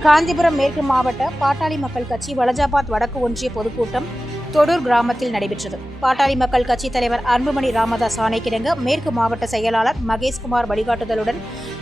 காஞ்சிபுரம் மேற்கு மாவட்ட பாட்டாளி மக்கள் கட்சி வலஜாபாத் வடக்கு ஒன்றிய பொதுக்கூட்டம் தொடூர் கிராமத்தில் நடைபெற்றது. பாட்டாளி மக்கள் கட்சி தலைவர் அன்புமணி ராமதாஸ் ஆணைக்கிடங்க மேற்கு மாவட்ட செயலாளர் மகேஷ்குமார் வழிகாட்டுதலுடன்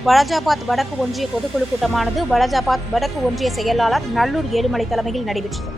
வலஜாபாத் வடக்கு ஒன்றிய பொதுக்குழு கூட்டமானது வலஜாபாத் வடக்கு ஒன்றிய செயலாளர் நல்லூர் ஏழுமலை தலைமையில் நடைபெற்றது.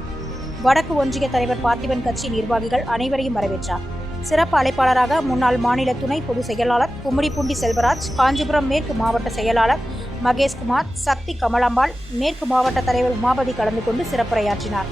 வடக்கு ஒன்றிய தலைவர் பார்த்திபன் கட்சி நிர்வாகிகள் அனைவரையும் வரவேற்றார். சிறப்பு அழைப்பாளராக முன்னாள் மாநில துணை பொதுச் செயலாளர் கும்மிடிப்பூண்டி செல்வராஜ் காஞ்சிபுரம் மேற்கு மாவட்ட செயலாளர் மகேஷ்குமார் சக்தி கமலாம்பாள் மேற்கு மாவட்ட தலைவர் உமாபதி கலந்து கொண்டு சிறப்புரையாற்றினார்.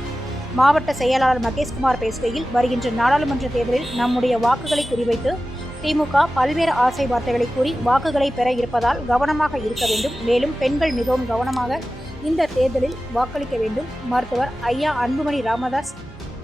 மாவட்ட செயலாளர் மகேஷ்குமார் பேசுகையில் வருகின்ற நாடாளுமன்ற தேர்தலில் நம்முடைய வாக்குகளை குறிவைத்து திமுக பல்வேறு ஆசை வார்த்தைகளை கூறி வாக்குகளை பெற இருப்பதால் கவனமாக இருக்க வேண்டும். மேலும் பெண்கள் மிகவும் கவனமாக இந்த தேர்தலில் வாக்களிக்க வேண்டும். மருத்துவர் ஐயா அன்புமணி ராமதாஸ்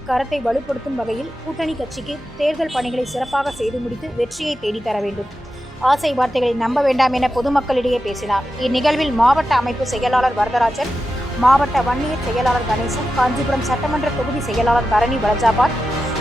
கரத்தை வலுப்படுத்தும் வகையில் கூட்டணி கட்சிக்கு தேர்தல் பணிகளை சிறப்பாக செய்து முடித்து வெற்றியை தேடித்தர வேண்டும். ஆசை வார்த்தைகளை நம்ப வேண்டாம் என பொதுமக்களிடையே பேசினார். இந்நிகழ்வில் மாவட்ட அமைப்பு செயலாளர் வரதராஜன் மாவட்ட வன்னியர் செயலாளர் கணேசன் காஞ்சிபுரம் சட்டமன்ற தொகுதி செயலாளர் தரணி வலஜாபாத்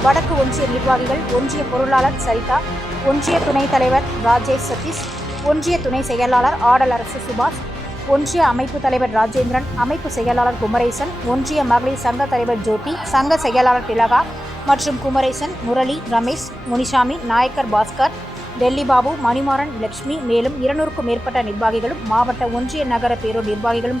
வடக்கு ஒன்றிய நிர்வாகிகள் ஒன்றிய பொருளாளர் சரிதா ஒன்றிய துணைத் தலைவர் ராஜேஷ் சதீஷ் ஒன்றிய துணை செயலாளர் ஆடல் அரசு சுபாஷ் ஒன்றிய அமைப்பு தலைவர் ராஜேந்திரன் அமைப்பு செயலாளர் குமரேசன் ஒன்றிய மகளிர் சங்க தலைவர் ஜோதி சங்க செயலாளர் திலகா மற்றும் குமரேசன் முரளி ரமேஷ் முனிசாமி நாயக்கர் பாஸ்கர் டெல்லி பாபு மணிமாறன் லட்சுமி மேலும் இருநூறுக்கும் மேற்பட்ட நிர்வாகிகளும் மாவட்ட ஒன்றிய நகர பேரூர் நிர்வாகிகளும்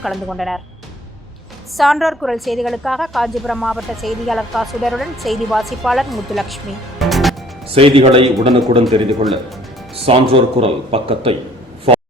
கலந்து கொண்டனர். சான்றோர் குரல் செய்திகளுக்காக காஞ்சிபுரம் மாவட்ட செய்தியாளர் கா சுடருடன் செய்தி வாசிப்பாளர் முத்துலட்சுமி செய்திகளை உடனுக்குடன் தெரிந்து கொள்ள சான்றோர் குரல் பக்கத்தை